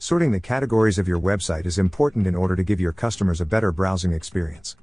Sorting the categories of your website is important in order to give your customers a better browsing experience.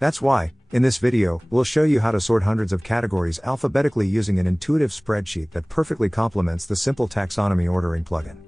That's why, in this video, we'll show you how to sort hundreds of categories alphabetically using an intuitive spreadsheet that perfectly complements the simple taxonomy ordering plugin.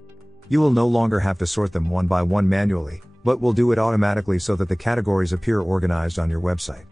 You will no longer have to sort them one by one manually, but will do it automatically so that the categories appear organized on your website.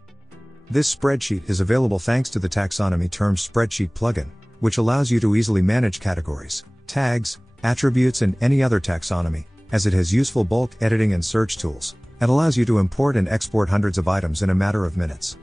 This spreadsheet is available thanks to the Taxonomy Terms Spreadsheet plugin, which allows you to easily manage categories, tags, attributes, and any other taxonomy, as it has useful bulk editing and search tools, and allows you to import and export hundreds of items in a matter of minutes.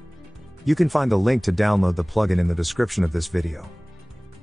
You can find the link to download the plugin in the description of this video.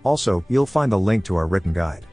Also, you'll find the link to our written guide.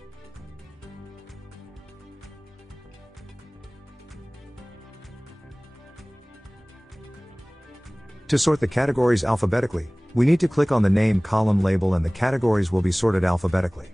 To sort the categories alphabetically, we need to click on the name column label and the categories will be sorted alphabetically.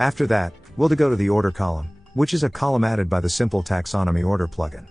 After that, we'll to go to the order column, which is a column added by the Simple Taxonomy Order plugin.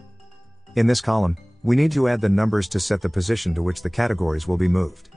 In this column, we need to add the numbers to set the position to which the categories will be moved.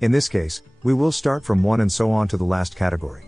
In this case, we will start from 1 and so on to the last category.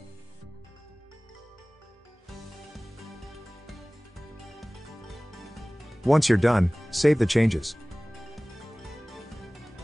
Once you're done, save the changes.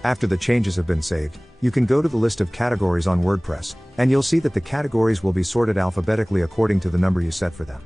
After the changes have been saved, you can go to the list of categories on WordPress, and you'll see that the categories will be sorted alphabetically according to the number you set for them.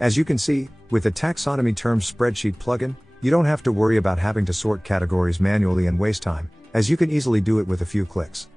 As you can see, with the Taxonomy Terms Spreadsheet plugin, you don't have to worry about having to sort categories manually and waste time, as you can easily do it with a few clicks.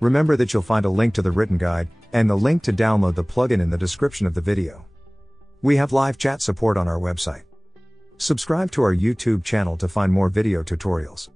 Remember that you'll find a link to the written guide, and the link to download the plugin in the description of the video. We have live chat support on our website. Subscribe to our YouTube channel to find more video tutorials.